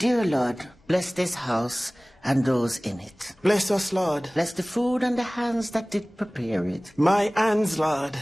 Dear Lord, bless this house and those in it. Bless us, Lord. Bless the food and the hands that did prepare it. My hands, Lord.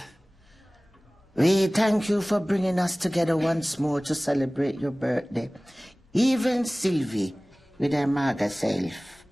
We thank you for bringing us together once more to celebrate your birthday. Even Sylvie with her maga self.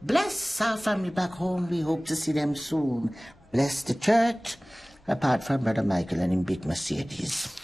Bless our family back home. We hope to see them soon. Bless the church, apart from Brother Michael and in Big Mercedes.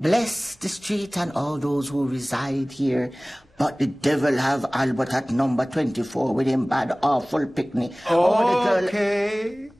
Bless the street and all those who reside here. But the devil have Albert at number 24 with him bad awful picnic. Oh, the girl- Okay.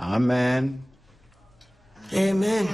Amen. Amen.